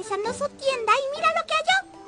organizando su tienda y mira lo que halló.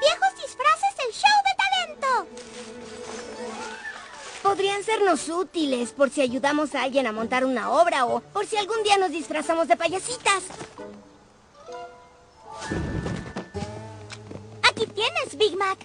Viejos disfraces del show de talento. Podrían sernos útiles por si ayudamos a alguien a montar una obra o por si algún día nos disfrazamos de payasitas. Aquí tienes, Big Mac.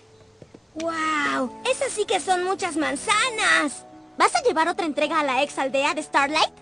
¡Wow! Esas sí que son muchas manzanas. ¿Vas a llevar otra entrega a la ex aldea de Starlight?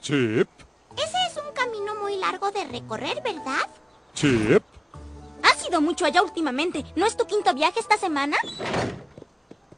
Chip, Ese es un camino muy largo de recorrer, ¿verdad? Chip. Has ido mucho allá últimamente. ¿No es tu quinto viaje esta semana?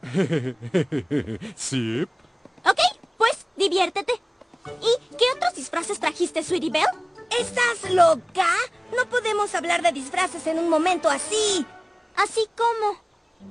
Chip. Ok, pues diviértete. ¿Y qué otros disfraces trajiste, Sweetie Belle? ¿Estás loca? No podemos hablar de disfraces en un momento así. Así como...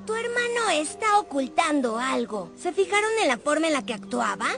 Tu hermano está ocultando algo. ¿Se fijaron en la forma en la que actuaba?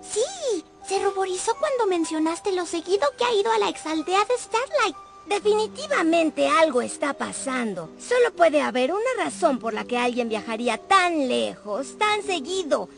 Sí, se ruborizó cuando mencionaste lo seguido que ha ido a la exaldea de Starlight. Definitivamente algo está pasando. Solo puede haber una razón por la que alguien viajaría tan lejos, tan seguido.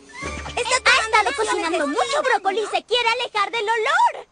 Está Ha estado cocinando mucho brócoli y se quiere alejar del olor.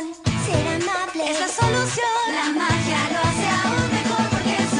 Ser amable. Es la solución. La magia lo hace aún mejor porque es.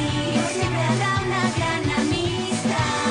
Y siempre habrá una gran amistad.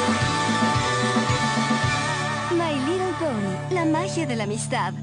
My Little Pony, la magia de la amistad.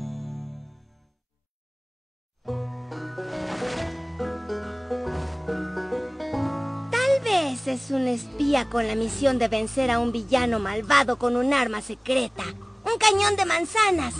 Tal vez es un espía con la misión de vencer a un villano malvado con un arma secreta. Un cañón de manzanas.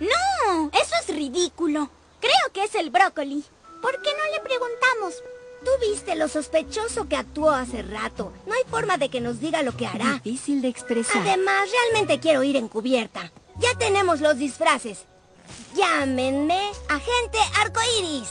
No, eso es ridículo. Creo que es el brócoli. ¿Por qué no le preguntamos? Tú viste lo sospechoso que actuó hace rato. No hay forma de que nos diga lo que hará. Difícil de expresar. Además, realmente quiero ir encubierta. Ya tenemos los disfraces. Llámenme Agente Arcoiris.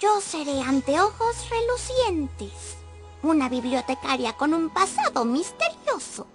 Yo seré anteojos relucientes. Una bibliotecaria con un pasado misterioso.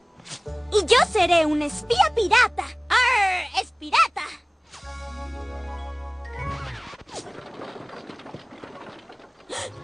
Y yo seré un espía pirata. ¡Arr! ¡Es pirata!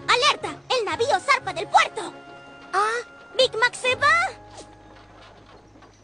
¡Alerta! ¡El navío zarpa del puerto! ¡Ah! ¡Big Mac se va!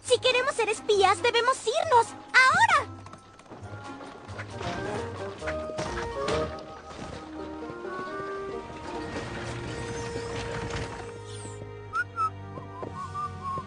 Si queremos ser espías, debemos irnos. ¡Ahora!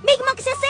¡Big Mac se acerca!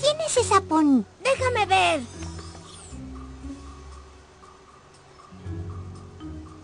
Quién es esa pony? Déjame ver.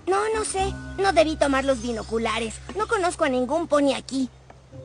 No, no sé. No debí tomar los binoculares. No conozco a ningún pony aquí.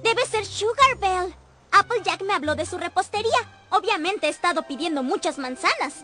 Debe ser Sugar Bell. Applejack me habló de su repostería. Obviamente he estado pidiendo muchas manzanas.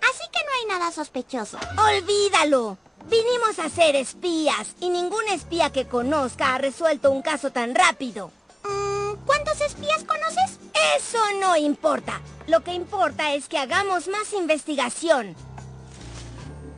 Así que no hay nada sospechoso. Olvídalo. Vinimos a ser espías y ningún espía que conozca ha resuelto un caso tan rápido. Mm, ¿Cuántos espías conoces? Eso no importa. Lo que importa es que hagamos más investigación.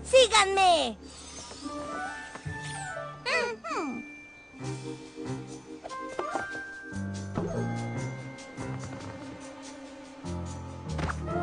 ¡Síganme!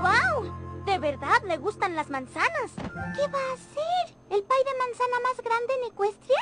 ¡Wow! De verdad le gustan las manzanas. ¿Qué va a hacer? ¿El pay de manzana más grande en Ecuestria?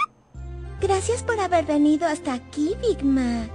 Gracias por haber venido hasta aquí, Big Mac.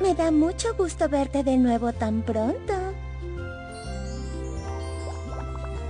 Me da mucho gusto verte de nuevo tan pronto.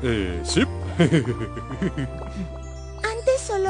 Eh, Chip.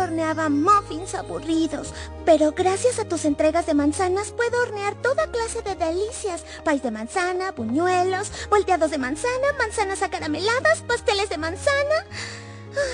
Horneaba muffins aburridos, pero gracias a tus entregas de manzanas puedo hornear toda clase de delicias. Pais de manzana, buñuelos, volteados de manzana, manzanas acarameladas, pasteles de manzana.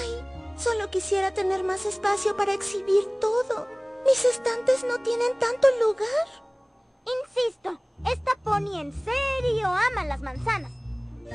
Ay, solo quisiera tener más espacio para exhibir todo. Mis estantes no tienen tanto lugar. Insisto, esta pony en serio ama las manzanas.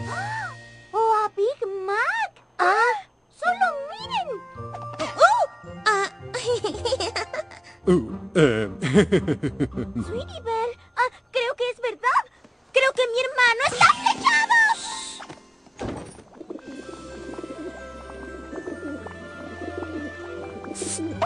¡Ah! o a Big Mac. Ah, ¡Solo miren! Uh, Sweetie Belle, ah, creo que es verdad. Creo que mi hermano está flechado.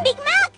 ¡Big Mac!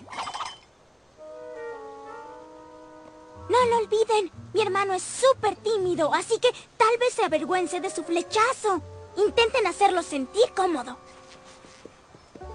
No lo olviden, mi hermano es súper tímido, así que tal vez se avergüence de su flechazo. Intenten hacerlo sentir cómodo.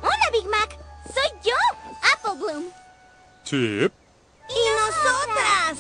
Hola, Big Mac. Soy yo, Apple Bloom. Chip. ¿Y nosotras?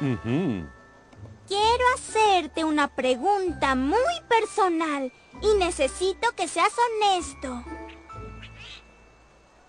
Ujú. Quiero hacerte una pregunta muy personal y necesito que seas honesto.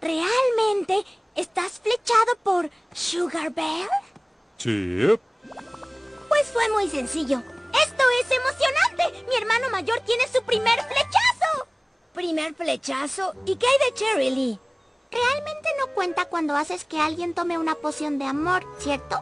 ¿Realmente estás flechado por Sugar Bell? Chip. Pues fue muy sencillo. ¡Esto es emocionante! Mi hermano mayor tiene su primer flechazo. primer flechazo. ¿Y qué hay de Cherry Lee? Realmente no cuenta cuando haces que alguien tome una poción de amor, ¿cierto?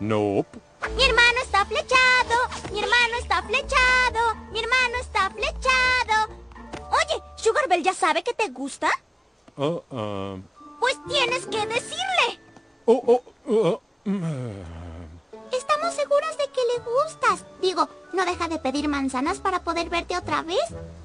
Nope. Mi hermano está flechado, mi hermano está flechado, mi hermano está flechado. Oye, Sugar Bell ya sabe que te gusta. Ah, ah. Pues tienes que decirle. Oh, oh, mm. Estamos seguras de que le gustas. Digo, no deja de pedir manzanas para poder verte otra vez.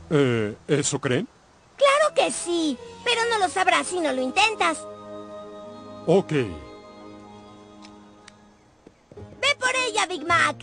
Eh, ¿Eso creen? Claro que sí, pero no lo sabrás si no lo intentas. Ok. Ve por ella, Big Mac.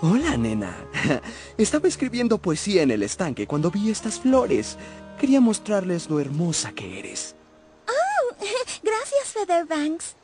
Hola, nena. Estaba escribiendo poesía en el estanque cuando vi estas flores. Quería mostrarles lo hermosa que eres. Gracias, Featherbanks.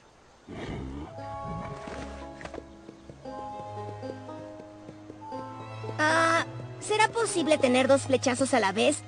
Ah, ¿será posible tener dos flechazos a la vez?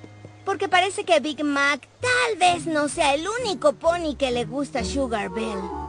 Porque parece que Big Mac tal vez no sea el único pony que le gusta Sugar Bell.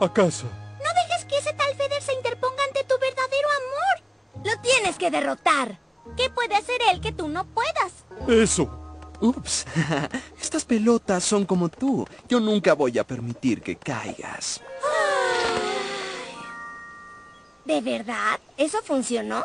A casa. No dejes que ese tal Feder se interponga ante tu verdadero amor. Lo tienes que derrotar. ¿Qué puede hacer él que tú no puedas? Eso. Ups. Estas pelotas son como tú. Yo nunca voy a permitir que caigas. ¿De verdad? ¿Eso funcionó?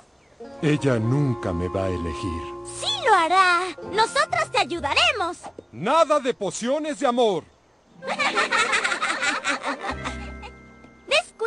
Ella nunca me va a elegir. Sí lo hará. Nosotras te ayudaremos. Nada de pociones de amor.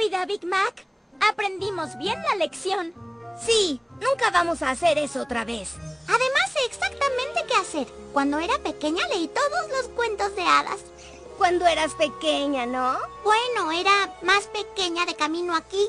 Descuida, Big Mac. Aprendimos bien la lección. Sí, nunca vamos a hacer eso otra vez. Además, sé exactamente qué hacer. Cuando era pequeña leí todos los cuentos de hadas. Cuando eras pequeña, ¿no? Bueno, era más pequeña de camino aquí.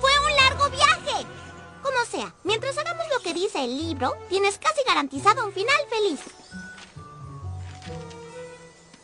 Fue un largo viaje. Como sea, mientras hagamos lo que dice el libro, tienes casi garantizado un final feliz.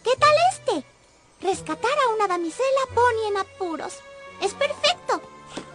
¿Qué tal este? Rescatar a una damisela pony en apuros. Es perfecto.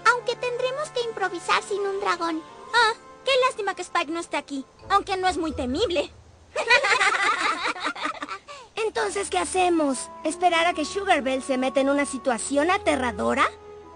Aunque tendremos que improvisar sin un dragón. Ah, qué lástima que Spike no esté aquí. Aunque no es muy temible. Entonces, ¿qué hacemos? ¿Esperar a que Sugar Bell se meta en una situación aterradora?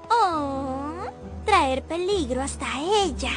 Oh, traer peligro hasta ella.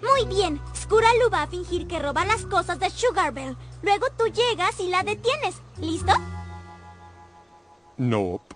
Muy bien, Skuralu va a fingir que roba las cosas de Sugar Bell. Luego tú llegas y la detienes. ¿Listo? Nope.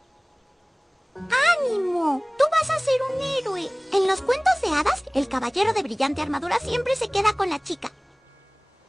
¡Ánimo! Tú vas a ser un héroe. En los cuentos de hadas, el caballero de brillante armadura siempre se queda con la chica.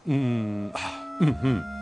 Mm, ah,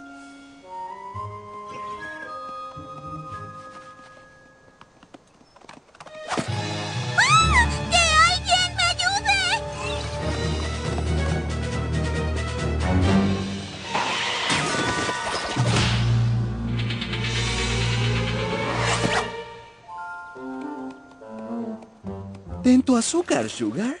Ten tu azúcar, Sugar.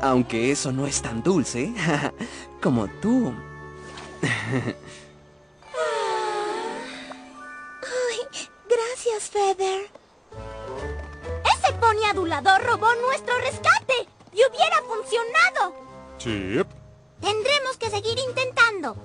Aunque eso no es tan dulce como tú. Gracias, Feather. Ese pony adulador robó nuestro rescate. Y hubiera funcionado. Chip. Tendré que seguir intentando.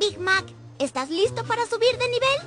Big Mac, ¿estás listo para subir de nivel?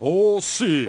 Oh, sí.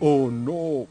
Oh, no.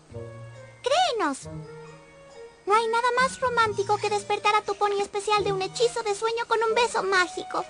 No hay nada más romántico que despertar a tu pony especial de un hechizo de sueño con un beso mágico.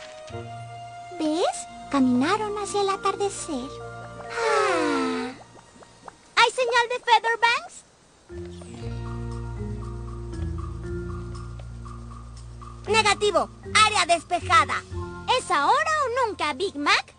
¿Ves? Caminaron hacia el atardecer. Ah. ¿Hay señal de Featherbanks? Negativo. Área despejada. ¿Es ahora o nunca, Big Mac?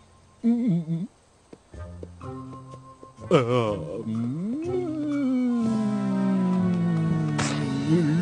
Ah, mm.